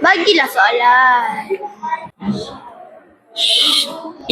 Bagilah soalan.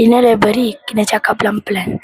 Ini library, kena cakap pelan-pelan.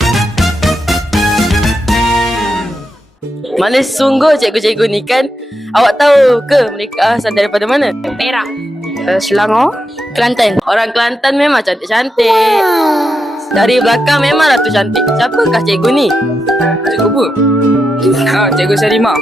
Mana sungguh cikgu-cikgu ni kan Awak tahu ke mereka asal daripada mana? Perak. Uh, Selangor. Kelantan Orang Kelantan memang cantik-cantik Dari belakang memang tu cantik Siapakah cikgu ni? Cikgu Bu Ha, cikgu Salimah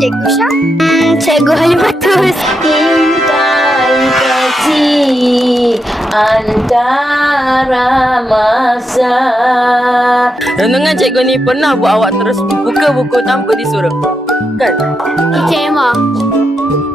Cikgu Syah. Hmm, Cikgu Halimatus. Cintai kecil antara masa Renungan cikgu ni pernah buat awak terus buka buku tanpa disuruh Kan? Teacher Emma.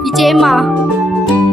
Teacher Emma.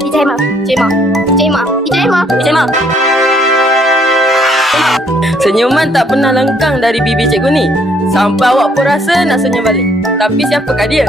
Teacher Emma. Teacher Emma. Teacher Emma. Teacher Emma. Macam mana? Senyuman tak pernah lengkang dari bibir cikgu ni Sampai awak pun rasa nak senyum balik Tapi siapakah dia?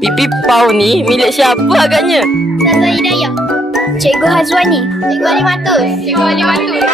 Pipi pau ni milik siapa agaknya? Ustazah Hidayah. Cikgu Hazwani. Cikgu Halimatus. Cikgu Halimatus.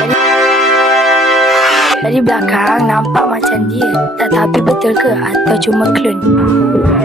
Dari belakang nampak macam dia. Tetapi betul ke atau cuma klon?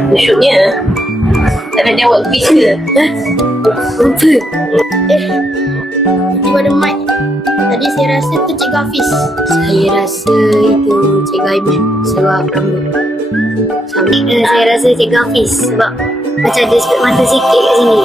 Maksudnya Tak nak jawab quiz ke? Di mana mic? Tadi saya rasa tu Cikgu Hafiz. Saya rasa itu Cikgu Aiman sebab rambut. Sampai uh, saya rasa Cikgu Hafiz sebab macam ada spek mata sikit kat sini.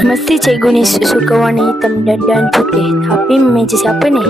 Mesti cikgu ni su- suka warna hitam dan, dan putih. Tapi meja siapa ni?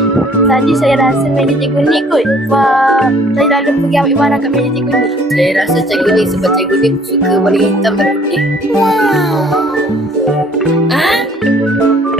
Tadi saya rasa meja Cikgu ni kot. Sebab saya lalu pergi ambil barang kat meja Cikgu ni. Saya rasa cikgu ni sebab cikgu ni suka warna hitam dan putih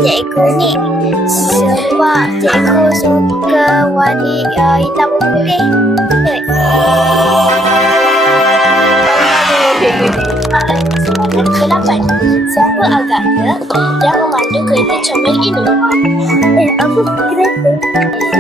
Cikgu ni. Sebab cikgu suka warna uh, hitam putih. Soalan ke-8 Siapa agaknya yang memandu kereta comel ini? Eh, apa kereta?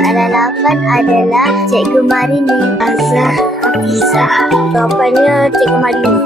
Ada lapan adalah Cikgu Marini. Azhar Hafizah Jawapannya Cikgu Marini.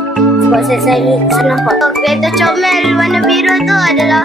Sebab saya, saya, saya nampak oh, Kereta comel warna biru tu adalah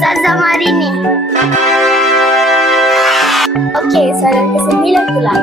Ustazah Marini Okey, soalan ke-9 pula.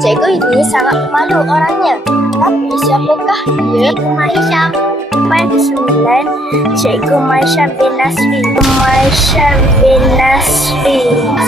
Cikgu ini sangat malu orangnya. Tapi siapakah dia? Cikgu Maisham. Soalan ke-9, Cikgu Maisham bin Nasri. Maisham bin Nasri.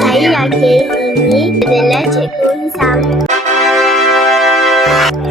Saya yakin ini adalah Cikgu Hisam.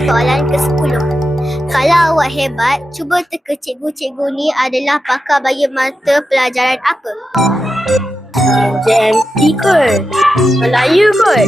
Soalan ke-10. Kalau awak hebat, cuba teka cikgu-cikgu ni adalah pakar bagi mata pelajaran apa? JMT kot. Melayu kot.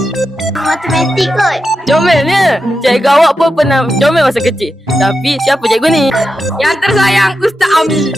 Matematik kot. Comel ni Cikgu awak pun pernah comel masa kecil Tapi siapa cikgu ni? Yang tersayang Ustaz Amil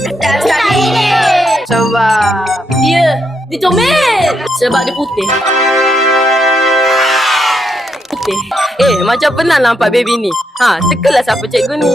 Sebab Dia Dia comel Sebab dia putih Putih Eh macam pernah nampak baby ni Ha tekalah siapa cikgu ni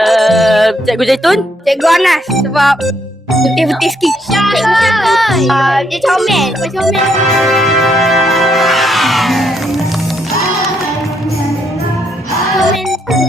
uh, Cikgu Zaitun Cikgu Anas sebab putih-putih sikit. Cikgu Syakir. Uh, dia comel. Bukan comel.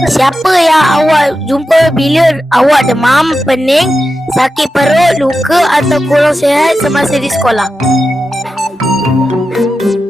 Siapa yang awak jumpa bila awak demam, pening, sakit perut, luka atau kurang sihat semasa di sekolah?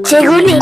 Cikgu ni.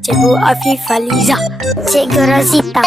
Cikgu Afifah Liza. Cikgu Rosita.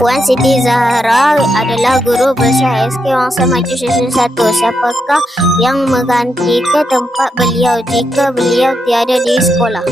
Puan Siti Zahra adalah guru besar SK Wangsa Maju Session 1. Siapakah yang menggantikan tempat beliau jika beliau tiada di sekolah?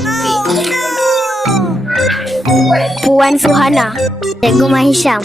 Puan Suhana. Cikgu Mahisham.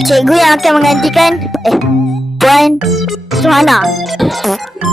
Cikgu yang akan menggantikan eh Puan Suhana.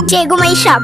Cikgu Mahisham.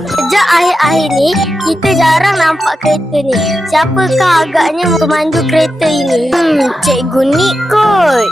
Sejak akhir-akhir ni, kita jarang nampak kereta ni. Siapakah agaknya pemandu kereta ini? Hmm, Cikgu Nik kot.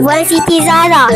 Puan Siti Zara.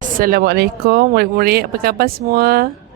Assalamualaikum murid-murid apa khabar semua?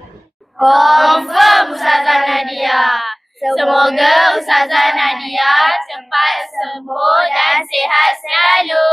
Confirm Ustazah Nadia. Semoga Ustazah Nadia cepat sembuh dan sihat selalu.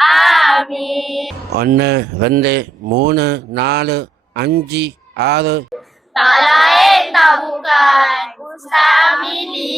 Amin. Onne, rende, mune, nale, anji, aru. Tak lain, tak bukan. Ustaz Amili.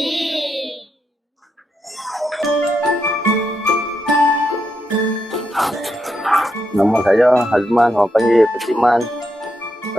Nama saya Hazman, orang panggil Petiman.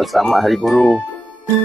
Selamat Hari Guru. Okey,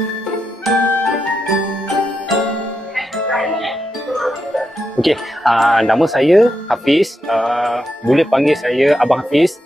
uh, nama saya Hafiz. Uh, boleh panggil saya Abang Hafiz.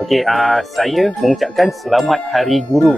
Okey, uh, saya mengucapkan selamat Hari Guru.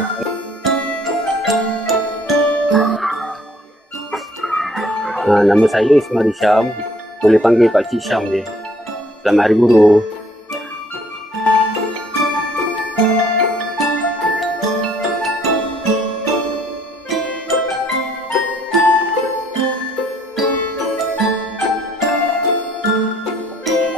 Ha, nama saya Ismail Syam. Boleh panggil Pak Cik Syam je. Selamat Hari Guru.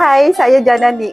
Hai, saya Jananik.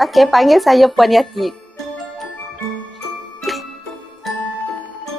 Okey, panggil saya Puan Yati.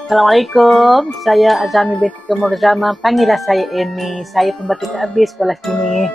Assalamualaikum, saya Azami binti Kemur Zaman. Panggillah saya Amy. Saya pembantu habis sekolah sini.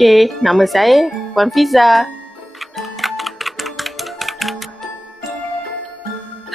Okey, nama saya Puan Fiza.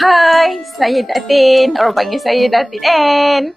Hai, saya Datin. Orang panggil saya Datin N.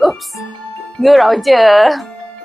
Oops, Nurul je.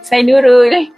Saya Nurul.